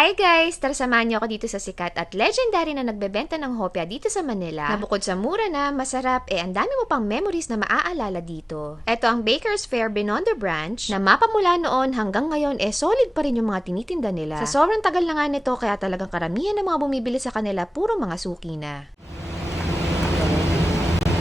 Hi guys! Tara samahan niyo ako dito sa sikat at legendary na nagbebenta ng hopya dito sa Manila. Na bukod sa mura na, masarap, eh ang dami mo pang memories na maaalala dito. Ito ang Baker's Fair Binondo Branch na mapamula noon hanggang ngayon eh solid pa rin yung mga tinitinda nila. Sa sobrang tagal na nga nito kaya talagang karamihan ng mga bumibili sa kanila puro mga suki na.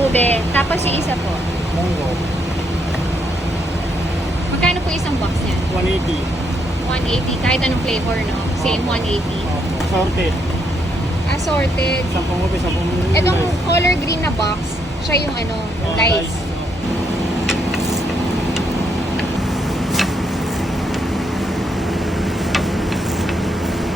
Ube. Tapos yung isa po. Munggo, Magkano po isang box niya? 180. 180. Kahit anong flavor, no? Same 180. Sorted. Assorted. 10 ube, 10 ube. Itong color green na box, siya yung ano, Oh, dice.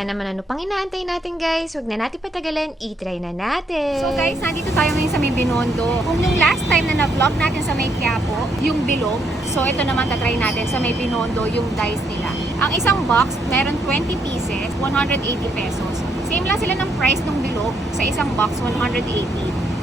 Kaya naman ano pang inaantay natin guys, huwag na natin patagalin, i-try na natin! So guys, nandito tayo ngayon sa may Binondo. Kung yung last time na na-vlog natin sa may Quiapo, yung bilog, so ito naman tatry natin sa may Binondo, yung dice nila. Ang isang box, meron 20 pieces, 180 pesos. Same lang sila ng price ng bilog, sa isang box, 180.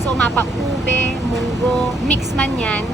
So mapa ube, munggo, mix man yan,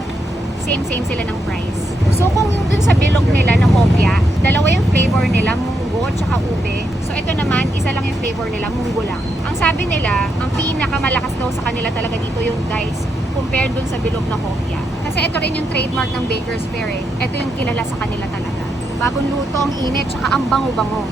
same-same sila ng price. So kung yung dun sa bilog nila na hopya, dalawa yung flavor nila, munggo tsaka ube. So ito naman, isa lang yung flavor nila, munggo lang. Ang sabi nila, ang pinakamalakas daw sa kanila talaga dito yung dice compared dun sa bilog na hopya. Kasi ito rin yung trademark ng Baker's Fair eh. Ito yung kilala sa kanila talaga. Bagong luto, ang init, tsaka ang bango-bango.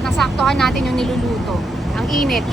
Nasaktuhan natin yung niluluto. Ang init.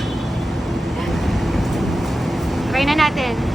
Try na natin.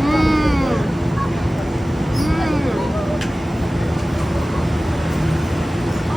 Mm.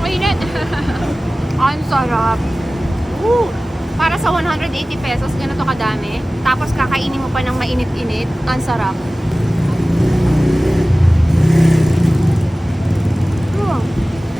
Mm. Ang sarap. Woo! Para sa 180 pesos, ganito kadami. Tapos kakainin mo pa ng mainit-init. Ang sarap. Mm.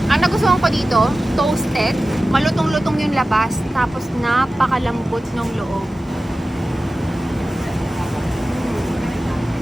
Ang nagustuhan ko dito, toasted. Malutong-lutong yung labas. Tapos napakalambot ng loob.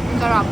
Ang sarap.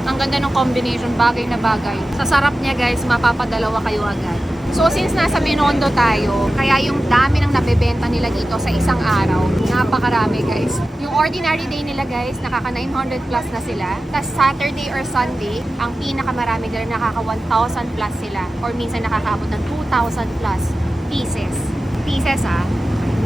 Ang ganda ng combination, bagay na bagay. Sa sarap niya guys, mapapadalawa kayo agad. So since nasa Binondo tayo, kaya yung dami ng nabebenta nila dito sa isang araw, napakarami guys. Yung ordinary day nila guys, nakaka 900 plus na sila. Tapos Saturday or Sunday, ang pinakamarami nila nakaka 1,000 plus sila. Or minsan nakakaabot ng 2,000 plus pieces. Pieces ah,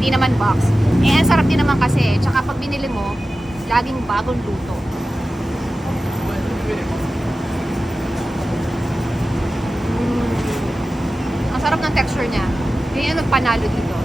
hindi naman box. Eh, ang sarap din naman kasi, tsaka pag binili mo, laging bagong luto. Mm. Sarap ng texture niya. Yun yung nagpanalo dito.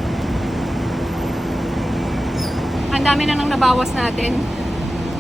Ang dami na nang nabawas natin.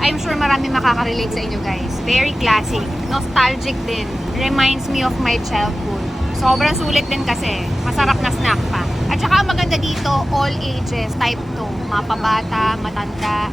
I'm sure marami makaka-relate sa inyo guys. Very classic. Nostalgic din. Reminds me of my childhood. Sobrang sulit din kasi. Masarap na snack pa. At saka maganda dito, all ages, type 2. Mapabata, matanda,